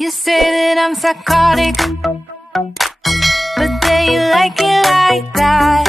You say that I'm psychotic, but then you like it like that.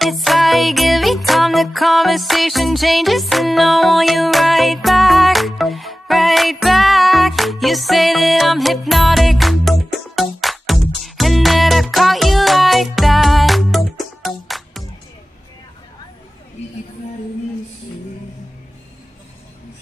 It's like every time the conversation changes, and I want you right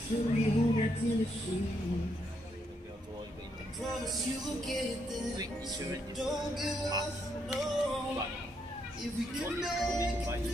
Promise you will get. So don't give up, no. If we can make it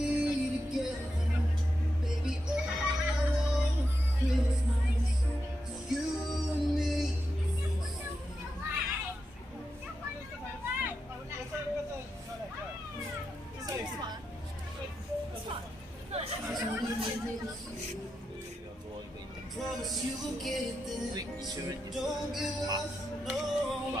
Promise you will get there. So don't give up, no.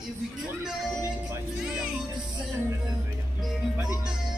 If we can make it through December, maybe we'll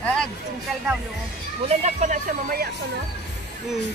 Ah, singkal daw. No? Mulandak pa na siya mamaya ko, no? Mm.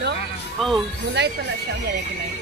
No? Oo. Oh. Mulay pa na siya. Yan, yan, yan.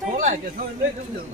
Cố lại cho thôi lấy không được.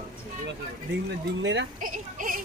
Đình là đình lên đó. Hi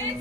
You're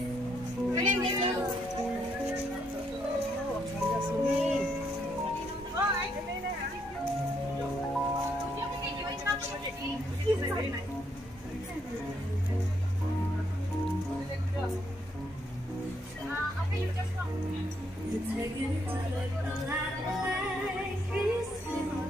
to look a lot like Christmas.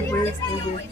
Merry Christmas. Merry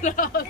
Christmas.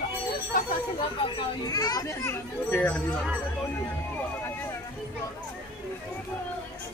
Okay, honey.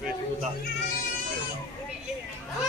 Okay, honey.